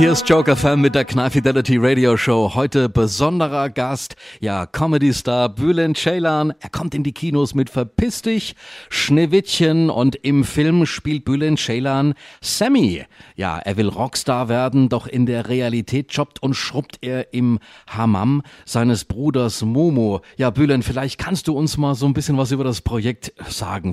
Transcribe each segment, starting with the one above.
Hier ist Joker Fan mit der Knall Fidelity Radio Show. Heute besonderer Gast, ja, Comedy-Star Bülent Ceylan. Er kommt in die Kinos mit Verpiss dich, Schneewittchen und im Film spielt Bülent Ceylan Sammy. Ja, er will Rockstar werden, doch in der Realität jobbt und schrubbt er im Hammam seines Bruders Momo. Ja, Bülent, vielleicht kannst du uns mal so ein bisschen was über das Projekt sagen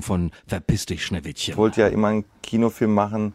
von Verpiss dich, Schneewittchen. Ich wollte ja immer einen Kinofilm machen,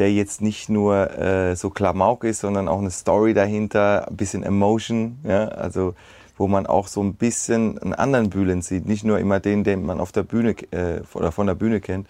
der jetzt nicht nur äh, so Klamauk ist, sondern auch eine Story dahinter, ein bisschen Emotion, ja, also wo man auch so ein bisschen einen anderen Bühlen sieht, nicht nur immer den, den man auf der Bühne äh, oder von der Bühne kennt.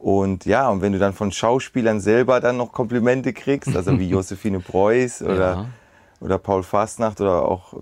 Und ja, und wenn du dann von Schauspielern selber dann noch Komplimente kriegst, also wie Josephine Preuß oder, ja. oder Paul Fastnacht oder auch,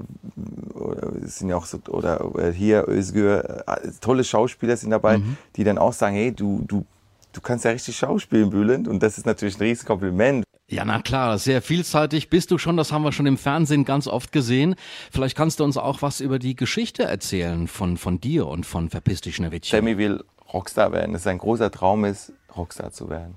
oder sind ja auch so, oder hier Özgür, äh, tolle Schauspieler sind dabei, mhm. die dann auch sagen, hey, du, du du kannst ja richtig schauspielen, Bülent. Und das ist natürlich ein riesiges Kompliment. Ja, na klar, sehr vielseitig bist du schon, das haben wir schon im Fernsehen ganz oft gesehen. Vielleicht kannst du uns auch was über die Geschichte erzählen von, von dir und von Verpiss dich, Schneewittchen. Sammy will Rockstar werden, dass sein großer Traum ist, Rockstar zu werden.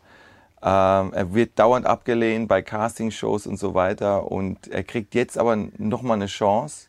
Ähm, er wird dauernd abgelehnt bei Castingshows und so weiter und er kriegt jetzt aber nochmal eine Chance,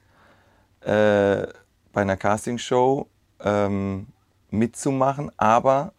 äh, bei einer Castingshow ähm, mitzumachen, aber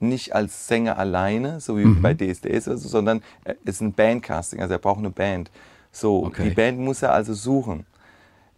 nicht als Sänger alleine, so wie mhm. bei DSDS, also, sondern es ist ein Bandcasting, also er braucht eine Band. So, okay. die Band muss er also suchen.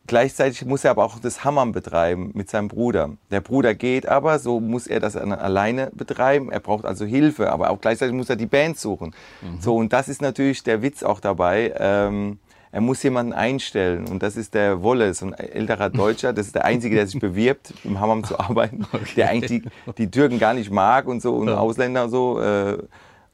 Gleichzeitig muss er aber auch das Hammern betreiben mit seinem Bruder. Der Bruder geht aber, so muss er das alleine betreiben. Er braucht also Hilfe, aber auch gleichzeitig muss er die Band suchen. Mhm. So, und das ist natürlich der Witz auch dabei. Ähm, er muss jemanden einstellen und das ist der Wolle, so ein älterer Deutscher, das ist der Einzige, der sich bewirbt, im Hammam zu arbeiten, okay. der eigentlich die, die, Türken gar nicht mag und so und ja. Ausländer so. Äh,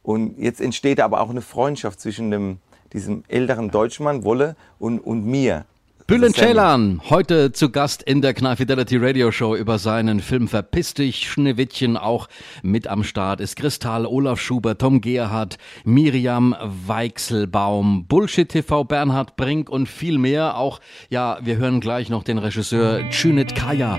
und jetzt entsteht aber auch eine Freundschaft zwischen dem, diesem älteren Deutschmann, Wolle, und, und mir. Bülent Ceylan, heute zu Gast in der Knall Fidelity Radio Show über seinen Film Verpiss dich, Schneewittchen auch mit am Start ist Kristall, Olaf Schubert, Tom Gerhardt, Miriam Weichselbaum, Bullshit TV, Bernhard Brink und viel mehr. Auch, ja, wir hören gleich noch den Regisseur Cüneyt Kaya,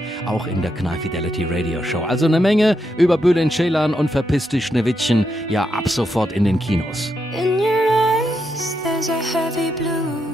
auch in der Knall Fidelity Radio Show. Also eine Menge über Bülent Ceylan und Verpiss dich, Schneewittchen, ja, ab sofort in den Kinos. In your eyes, there's a heavy blue.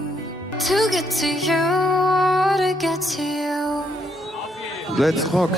To get to you, to get to you. Let's rock.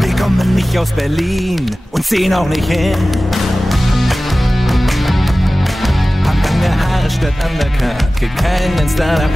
Wir kommen nicht aus Berlin und sehen auch nicht hin. Haben lange Haare statt Undercut, keinen Startup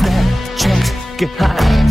Snapchat geheim.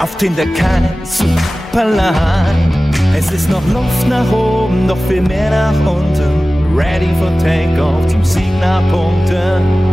Auf Tinder kein Superline. Es ist noch Luft nach oben, noch viel mehr nach unten. Ready for Takeoff, Sieg nach Punkten.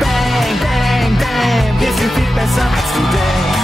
Bang, bang, bang, wir sind viel besser als denkst.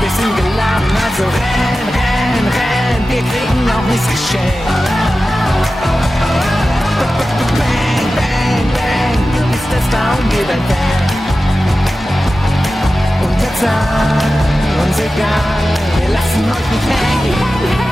Wir sind geladen, also renn, renn, renn, wir kriegen auch nichts geschenkt. Bang, bang, bang, du bist der Star und wir dein Fan. Sei uns egal, wir lassen euch nicht hängen.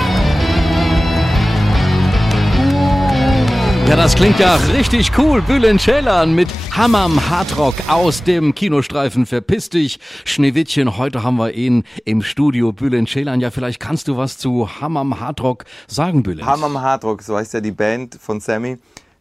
Ja, das klingt ja richtig cool. Bülent Ceylan mit Hammam Hardrock aus dem Kinostreifen Verpiss dich, Schneewittchen. Heute haben wir ihn im Studio. Bülent Ceylan, ja, vielleicht kannst du was zu Hammam Hardrock sagen, Bülent. Hammam Hardrock, so heißt ja die Band von Sammy.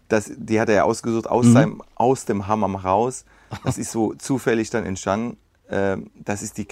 Das, die hat er ja ausgesucht aus, mhm. seinem, aus dem Hammam raus. Das ist so zufällig dann entstanden. Ähm, das ist die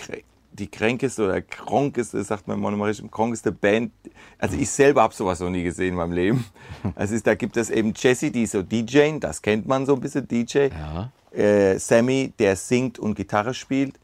die kränkeste oder kronkeste, sagt man mal kronkeste Band. Also ich selber habe sowas noch nie gesehen in meinem Leben. Also ist, da gibt es eben Jesse, die ist so DJ, das kennt man so ein bisschen, DJ. Ja. Äh, Sammy, der singt und Gitarre spielt.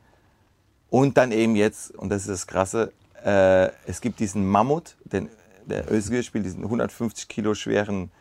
Und dann eben jetzt, und das ist das Krasse, äh, es gibt diesen Mammut, den, der Özgür spielt diesen 150 Kilo schweren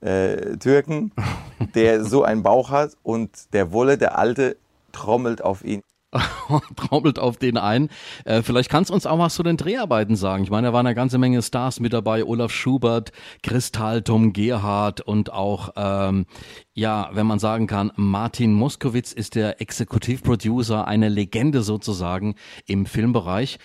äh, Türken, der so einen Bauch hat und der Wolle, der Alte, trommelt auf ihn. trommelt auf den ein. Äh, vielleicht kannst du uns auch was zu den Dreharbeiten sagen. Ich meine, da waren eine ganze Menge Stars mit dabei. Olaf Schubert, Kristall, Tom Gerhardt und auch, ähm, ja, wenn man sagen kann, Martin Moskowitz ist der Exekutivproducer, eine Legende sozusagen im Filmbereich.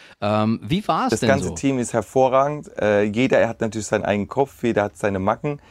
Ähm, wie war es denn so? Das ganze Team ist hervorragend. Äh, jeder hat natürlich seinen eigenen Kopf, jeder hat seine Macken.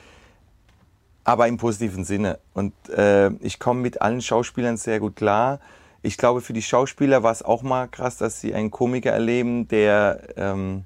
aber im positiven Sinne. Und äh, ich komme mit allen Schauspielern sehr gut klar. Ich glaube, für die Schauspieler war es auch mal krass, dass sie einen Komiker erleben, der, ähm,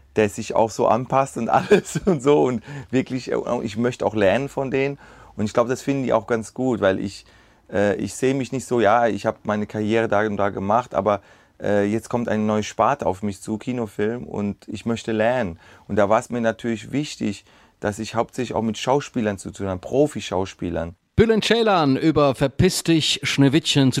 der sich auch so anpasst und alles und so. Und wirklich, äh, ich möchte auch lernen von denen. Und ich glaube, das finden die auch ganz gut, weil ich, äh, ich sehe mich nicht so, ja, ich habe meine Karriere da und da gemacht, aber äh, jetzt kommt eine neue Sparte auf mich zu, Kinofilm, und ich möchte lernen. Und da war es mir natürlich wichtig, dass ich hauptsächlich auch mit Schauspielern zu tun habe, Profi-Schauspielern. Bülent Ceylan über Verpiss dich Schneewittchen zu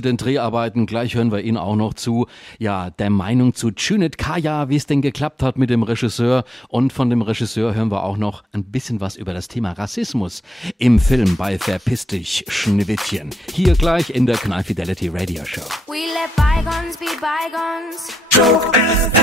den Dreharbeiten. Gleich hören wir Ihnen auch noch zu, ja, der Meinung zu Cüneyt Kaya, wie es denn geklappt hat mit dem Regisseur. Und von dem Regisseur hören wir auch noch ein bisschen was über das Thema Rassismus im Film bei Verpiss dich Schneewittchen. Hier gleich in der Knall Fidelity Radio Show. We let bygones be bygones. Friends?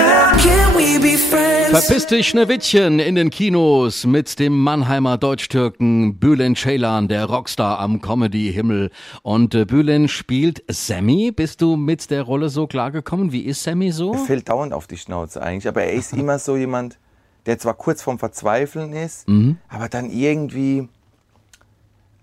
Verpiss dich Schneewittchen in den Kinos mit dem Mannheimer Deutsch-Türken Bülent Ceylan, der Rockstar am Comedy-Himmel. Und äh, Bülent spielt Sammy. Bist du mit der Rolle so klargekommen? Wie ist Sammy so? Er fällt dauernd auf die Schnauze eigentlich, aber er ist immer so jemand, der zwar kurz vorm Verzweifeln ist, mhm. aber dann irgendwie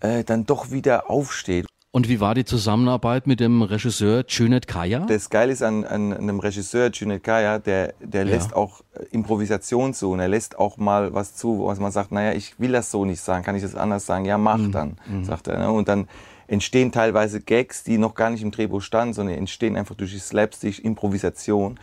äh, dann doch wieder aufsteht. Und wie war die Zusammenarbeit mit dem Regisseur Cüneyt Kaya? Das Geile ist an, an, einem Regisseur Cüneyt Kaya, der, der lässt ja. auch äh, Improvisation zu und er lässt auch mal was zu, wo man sagt, naja, ich will das so nicht sagen, kann ich das anders sagen? Ja, mach mhm. dann, mhm. sagt er. Ne? Und dann entstehen teilweise Gags, die noch gar nicht im Drehbuch standen, sondern entstehen einfach durch die Slapstick, Improvisation.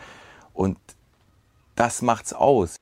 Und das macht's aus.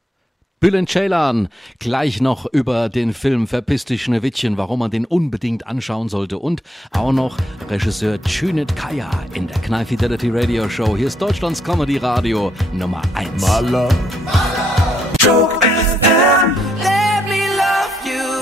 Bülent Ceylan, gleich noch über den Film Verpiss dich Schneewittchen, warum man den unbedingt anschauen sollte und auch noch Regisseur Cüneyt Kaya in der Knall Fidelity Radio Show. Hier ist Deutschlands Comedy Radio Nummer 1. Maler. Maler.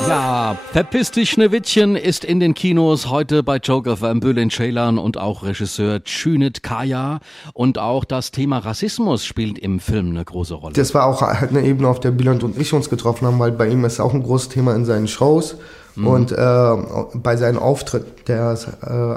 Ja, Verpiss dich Schneewittchen ist in den Kinos. Heute bei Joker FM Bülent Ceylan und auch Regisseur Cüneyt Kaya. Und auch das Thema Rassismus spielt im Film eine große Rolle. Das war auch halt eine Ebene, auf der Bülent und ich uns getroffen haben, weil bei ihm ist auch ein großes Thema in seinen Shows. Mhm. und äh, bei seinen Auftritten, der ist äh,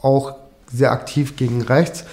auch sehr aktiv gegen rechts.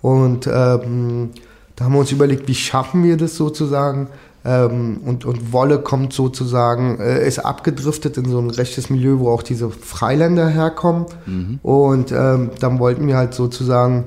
Und ähm, da haben wir uns überlegt, wie schaffen wir das sozusagen, ähm, und, und Wolle kommt sozusagen, äh, ist abgedriftet in so ein rechtes Milieu, wo auch diese Freiländer herkommen. Mhm. Und ähm, dann wollten wir halt sozusagen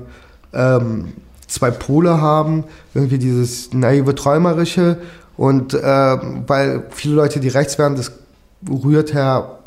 ähm, zwei Pole haben, irgendwie dieses naive Träumerische und äh, weil viele Leute, die rechts werden, das rührt her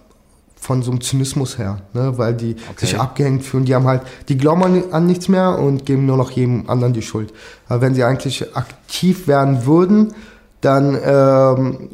von so einem Zynismus her, ne? weil die okay. sich abgehängt fühlen. Die haben halt, die glauben an, an, nichts mehr und geben nur noch jedem anderen die Schuld. Aber wenn sie eigentlich aktiv werden würden, dann ähm,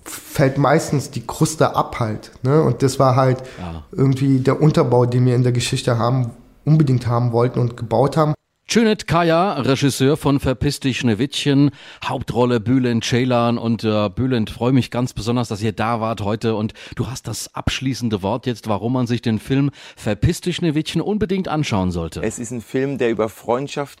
fällt meistens die Kruste ab halt. Ne? Und das war halt ja. irgendwie der Unterbau, den wir in der Geschichte haben, unbedingt haben wollten und gebaut haben. Cüneyt Kaya, Regisseur von Verpiss dich Schneewittchen, Hauptrolle Bülent Ceylan und äh, Bülent, freue mich ganz besonders, dass ihr da wart heute und du hast das abschließende Wort jetzt, warum man sich den Film Verpiss dich Schneewittchen unbedingt anschauen sollte. Es ist ein Film, der über Freundschaft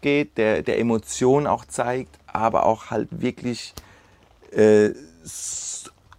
geht, der, der Emotionen auch zeigt, aber auch halt wirklich äh,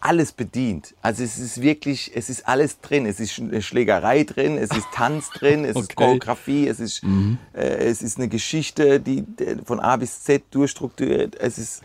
alles bedient. Also es ist wirklich, es ist alles drin. Es ist Schlägerei drin, es ist Tanz drin, es okay. ist Choreografie, es ist, mhm. äh, es ist eine Geschichte, die von A bis Z durchstrukturiert. Es ist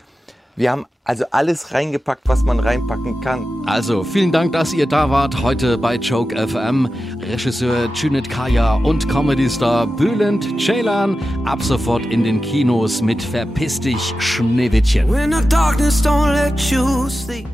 wir haben also alles reingepackt, was man reinpacken kann. Also, vielen Dank, dass ihr da wart. Heute bei Joke FM. Regisseur Cüneyt Kaya und Comedy-Star Bülent Ceylan. Ab sofort in den Kinos mit Verpiss dich, Schneewittchen. When the darkness don't let you sleep.